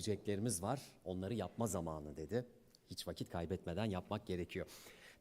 Yapacaklarımız var, onları yapma zamanı dedi. Hiç vakit kaybetmeden yapmak gerekiyor.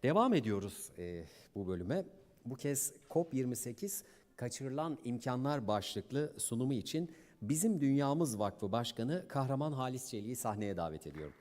Devam ediyoruz e, bu bölüme. Bu kez COP28 Kaçırılan İmkanlar başlıklı sunumu için Bizim Dünyamız Vakfı Başkanı Kahraman Halis Çelik'i sahneye davet ediyorum.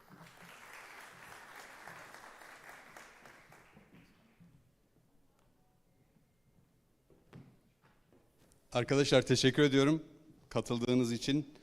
Arkadaşlar teşekkür ediyorum katıldığınız için.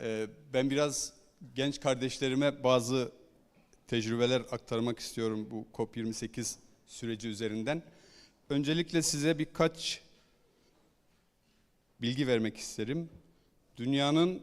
Ee, ben biraz genç kardeşlerime bazı tecrübeler aktarmak istiyorum bu COP28 süreci üzerinden. Öncelikle size birkaç bilgi vermek isterim. Dünyanın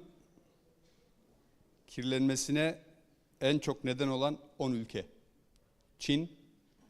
kirlenmesine en çok neden olan 10 ülke. Çin,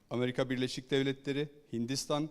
Amerika Birleşik Devletleri, Hindistan,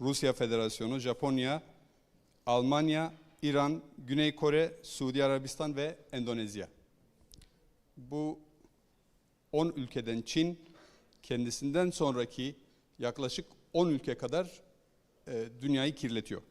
Rusya Federasyonu, Japonya, Almanya, İran, Güney Kore, Suudi Arabistan ve Endonezya. Bu 10 ülkeden Çin kendisinden sonraki yaklaşık 10 ülke kadar e, dünyayı kirletiyor.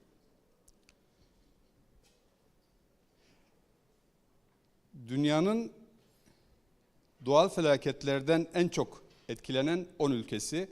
Dünyanın doğal felaketlerden en çok etkilenen 10 ülkesi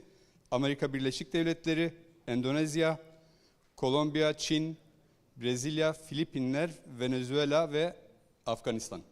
Amerika Birleşik Devletleri, Endonezya, Kolombiya, Çin, Brezilya, Filipinler, Venezuela ve Afganistan.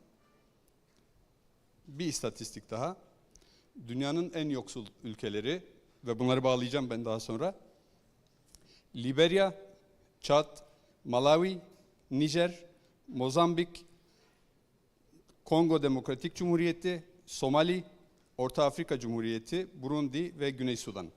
Bir istatistik daha. Dünyanın en yoksul ülkeleri ve bunları bağlayacağım ben daha sonra. Liberya, Çad, Malawi, Nijer, Mozambik, Kongo Demokratik Cumhuriyeti, Somali, Orta Afrika Cumhuriyeti, Burundi ve Güney Sudan.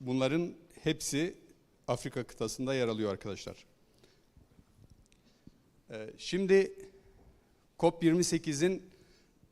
Bunların hepsi Afrika kıtasında yer alıyor arkadaşlar. Ee, şimdi COP28'in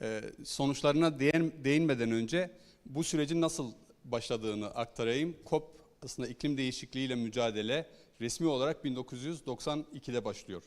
e, sonuçlarına değin, değinmeden önce bu sürecin nasıl başladığını aktarayım. COP aslında iklim değişikliğiyle mücadele resmi olarak 1992'de başlıyor.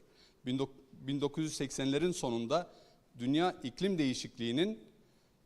1980'lerin sonunda dünya iklim değişikliğinin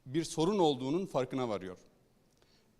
bir sorun olduğunun farkına varıyor.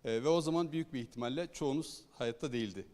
E, ve o zaman büyük bir ihtimalle çoğunuz hayatta değildi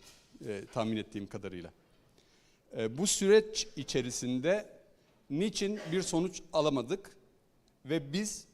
e, tahmin ettiğim kadarıyla. E, bu süreç içerisinde niçin bir sonuç alamadık ve biz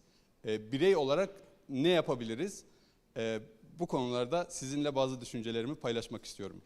e, birey olarak ne yapabiliriz? E, bu konularda sizinle bazı düşüncelerimi paylaşmak istiyorum.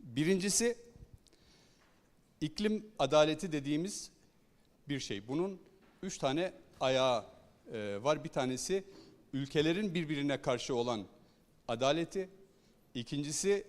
Birincisi iklim adaleti dediğimiz bir şey. Bunun üç tane ayağı e, var. Bir tanesi ülkelerin birbirine karşı olan adaleti. İkincisi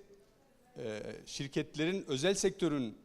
e, şirketlerin, özel sektörün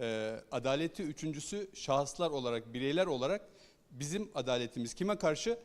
e, adaleti. Üçüncüsü şahıslar olarak, bireyler olarak bizim adaletimiz kime karşı?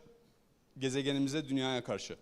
Gezegenimize, dünyaya karşı.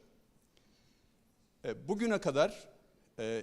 E, bugüne kadar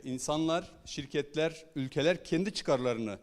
insanlar, şirketler, ülkeler kendi çıkarlarını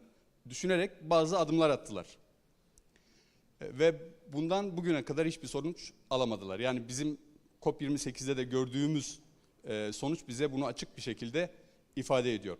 düşünerek bazı adımlar attılar. Ve bundan bugüne kadar hiçbir sonuç alamadılar. Yani bizim COP28'de de gördüğümüz sonuç bize bunu açık bir şekilde ifade ediyor.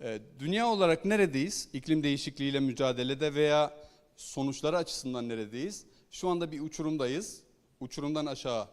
E, dünya olarak neredeyiz? İklim değişikliğiyle mücadelede veya sonuçları açısından neredeyiz? Şu anda bir uçurumdayız. Uçurumdan aşağı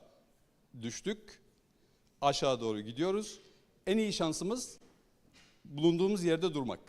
düştük. Aşağı doğru gidiyoruz. En iyi şansımız bulunduğumuz yerde durmak.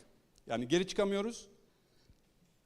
Yani geri çıkamıyoruz.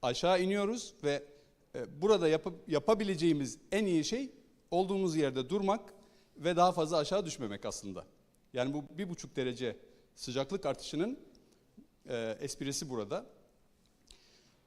Aşağı iniyoruz ve e, burada yapıp, yapabileceğimiz en iyi şey olduğumuz yerde durmak ve daha fazla aşağı düşmemek aslında. Yani bu bir buçuk derece sıcaklık artışının e, esprisi burada.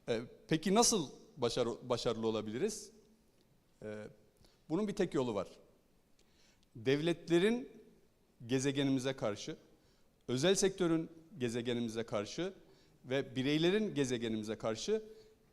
E, peki nasıl başarı, başarılı olabiliriz? E, bunun bir tek yolu var. Devletlerin gezegenimize karşı, özel sektörün gezegenimize karşı ve bireylerin gezegenimize karşı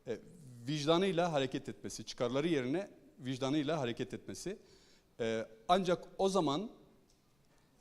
e, vicdanıyla hareket etmesi, çıkarları yerine vicdanıyla hareket etmesi. E, ancak o zaman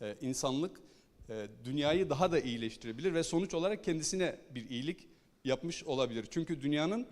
e, insanlık e, dünyayı daha da iyileştirebilir ve sonuç olarak kendisine bir iyilik yapmış olabilir. Çünkü dünyanın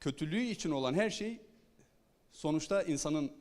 kötülüğü için olan her şey sonuçta insanın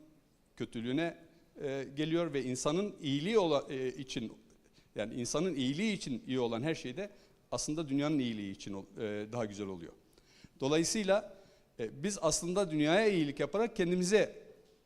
kötülüğüne e, geliyor ve insanın iyiliği için yani insanın iyiliği için iyi olan her şey de aslında dünyanın iyiliği için daha güzel oluyor. Dolayısıyla biz aslında dünyaya iyilik yaparak kendimize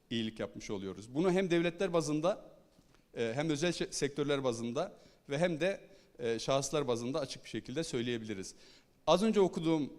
iyilik yapmış oluyoruz. Bunu hem devletler bazında hem özel sektörler bazında ve hem de e, şahıslar bazında açık bir şekilde söyleyebiliriz. Az önce okuduğum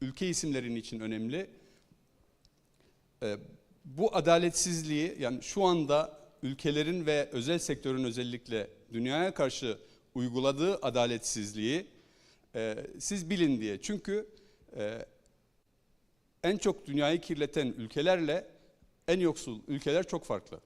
ülke isimlerinin için önemli. Ee, bu adaletsizliği yani şu anda ülkelerin ve özel sektörün özellikle dünyaya karşı uyguladığı adaletsizliği e, siz bilin diye. Çünkü e, en çok dünyayı kirleten ülkelerle en yoksul ülkeler çok farklı.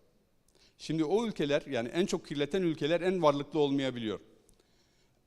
Şimdi o ülkeler yani en çok kirleten ülkeler en varlıklı olmayabiliyor.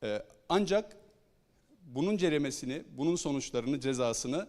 Ee, ancak bunun ceremesini, bunun sonuçlarını, cezasını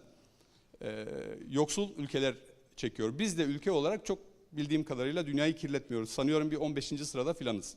e, yoksul ülkeler çekiyor. Biz de ülke olarak çok bildiğim kadarıyla dünyayı kirletmiyoruz. Sanıyorum bir 15. sırada filanız.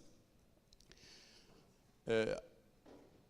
Ee,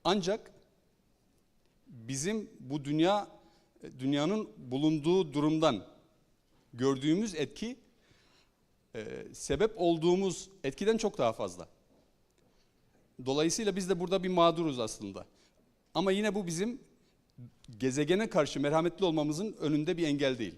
ancak bizim bu dünya dünyanın bulunduğu durumdan gördüğümüz etki e, sebep olduğumuz etkiden çok daha fazla. Dolayısıyla biz de burada bir mağduruz aslında. Ama yine bu bizim gezegene karşı merhametli olmamızın önünde bir engel değil.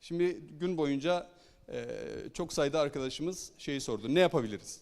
Şimdi gün boyunca e, çok sayıda arkadaşımız şeyi sordu. Ne yapabiliriz?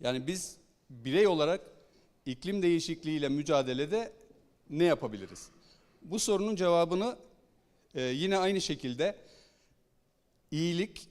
Yani biz birey olarak iklim değişikliğiyle mücadelede ne yapabiliriz? Bu sorunun cevabını e, yine aynı şekilde iyilik,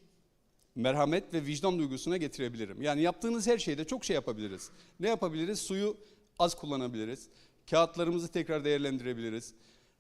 merhamet ve vicdan duygusuna getirebilirim. Yani yaptığınız her şeyde çok şey yapabiliriz. Ne yapabiliriz? Suyu az kullanabiliriz. Kağıtlarımızı tekrar değerlendirebiliriz.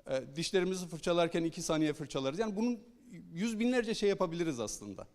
E, dişlerimizi fırçalarken iki saniye fırçalarız. Yani bunun yüz binlerce şey yapabiliriz aslında.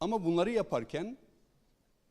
Ama bunları yaparken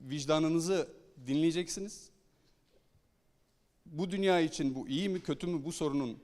vicdanınızı dinleyeceksiniz. Bu dünya için bu iyi mi kötü mü bu sorunun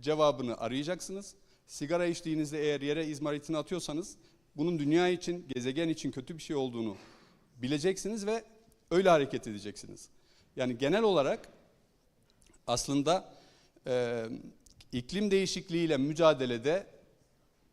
cevabını arayacaksınız. Sigara içtiğinizde eğer yere izmaritini atıyorsanız bunun dünya için, gezegen için kötü bir şey olduğunu bileceksiniz ve öyle hareket edeceksiniz. Yani genel olarak aslında e, iklim değişikliğiyle mücadelede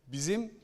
bizim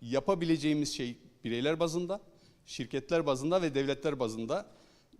yapabileceğimiz şey bireyler bazında, şirketler bazında ve devletler bazında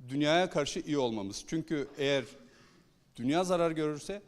dünyaya karşı iyi olmamız. Çünkü eğer dünya zarar görürse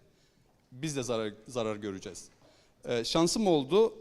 biz de zarar, zarar göreceğiz. Ee, şansım oldu.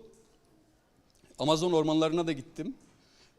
Amazon ormanlarına da gittim.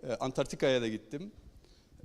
Ee, Antarktika'ya da gittim.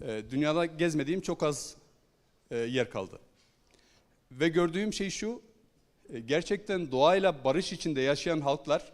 Ee, dünyada gezmediğim çok az e, yer kaldı. Ve gördüğüm şey şu, e, gerçekten doğayla barış içinde yaşayan halklar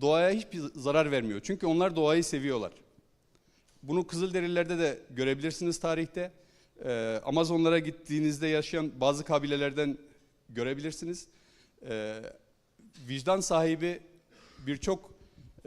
doğaya hiçbir zarar vermiyor. Çünkü onlar doğayı seviyorlar. Bunu Kızılderililerde de görebilirsiniz tarihte. Amazonlara gittiğinizde yaşayan bazı kabilelerden görebilirsiniz. Vicdan sahibi birçok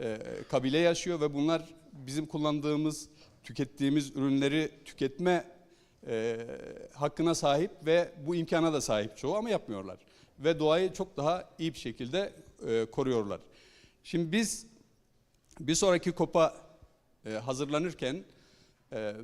e, kabile yaşıyor ve bunlar bizim kullandığımız, tükettiğimiz ürünleri tüketme e, hakkına sahip ve bu imkana da sahip çoğu ama yapmıyorlar. Ve doğayı çok daha iyi bir şekilde e, koruyorlar. Şimdi biz bir sonraki kopa e, hazırlanırken e,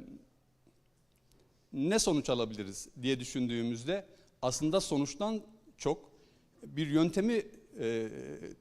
ne sonuç alabiliriz diye düşündüğümüzde aslında sonuçtan çok bir yöntemi e,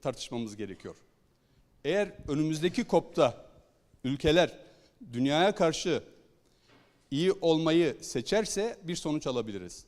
tartışmamız gerekiyor. Eğer önümüzdeki kopta ülkeler dünyaya karşı iyi olmayı seçerse bir sonuç alabiliriz.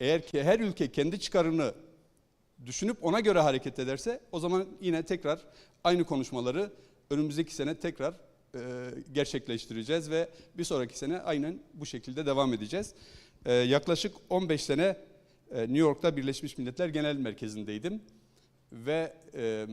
Eğer ki her ülke kendi çıkarını düşünüp ona göre hareket ederse o zaman yine tekrar aynı konuşmaları önümüzdeki sene tekrar e, gerçekleştireceğiz ve bir sonraki sene aynen bu şekilde devam edeceğiz. E, yaklaşık 15 sene e, New York'ta Birleşmiş Milletler Genel Merkezi'ndeydim ve e,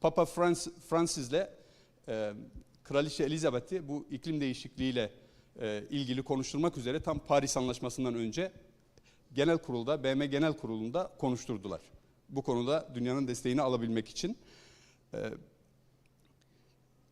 Papa Frans, Francis'le e, Kraliçe Elizabeth'i bu iklim değişikliğiyle e, ilgili konuşturmak üzere tam Paris Anlaşması'ndan önce genel kurulda, BM Genel Kurulu'nda konuşturdular. Bu konuda dünyanın desteğini alabilmek için. E,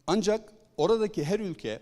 ancak oradaki her ülke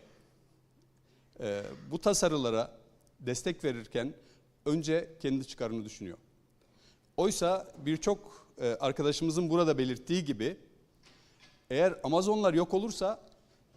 e, bu tasarılara destek verirken önce kendi çıkarını düşünüyor. Oysa birçok arkadaşımızın burada belirttiği gibi eğer Amazonlar yok olursa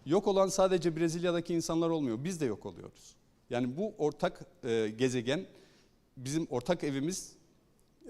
yok olan sadece Brezilya'daki insanlar olmuyor. Biz de yok oluyoruz. Yani bu ortak e, gezegen bizim ortak evimiz.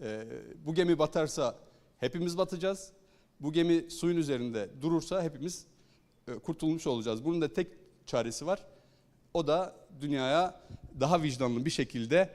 E, bu gemi batarsa hepimiz batacağız. Bu gemi suyun üzerinde durursa hepimiz e, kurtulmuş olacağız. Bunun da tek çaresi var. O da dünyaya daha vicdanlı bir şekilde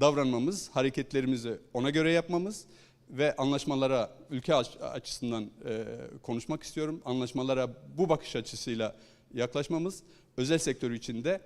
davranmamız, hareketlerimizi ona göre yapmamız ve anlaşmalara ülke aç- açısından e, konuşmak istiyorum. Anlaşmalara bu bakış açısıyla yaklaşmamız özel sektör içinde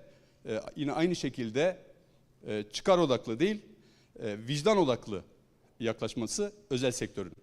e, yine aynı şekilde e, çıkar odaklı değil, e, vicdan odaklı yaklaşması özel sektörün.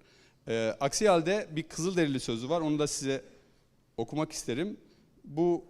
Ee, aksi halde bir Kızılderili sözü var. Onu da size okumak isterim. Bu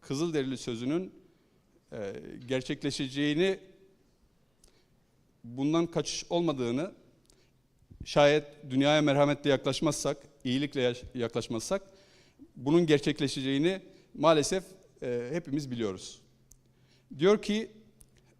Kızılderili sözünün e, gerçekleşeceğini bundan kaçış olmadığını şayet dünyaya merhametle yaklaşmazsak, iyilikle yaklaşmazsak bunun gerçekleşeceğini maalesef e, hepimiz biliyoruz. Diyor ki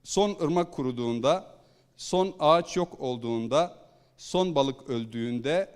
son ırmak kuruduğunda, son ağaç yok olduğunda, son balık öldüğünde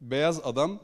beyaz adam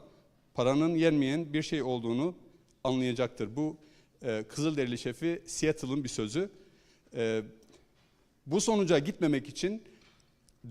paranın yenmeyen bir şey olduğunu anlayacaktır. Bu e, Kızılderili şefi Seattle'ın bir sözü. E, bu sonuca gitmemek için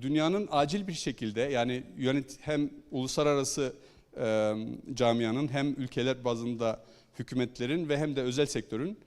dünyanın acil bir şekilde yani yönet hem uluslararası e, camianın hem ülkeler bazında hükümetlerin ve hem de özel sektörün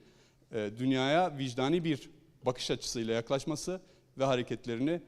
e, dünyaya vicdani bir bakış açısıyla yaklaşması ve hareketlerini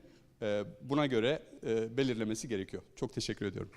e, buna göre e, belirlemesi gerekiyor. Çok teşekkür ediyorum.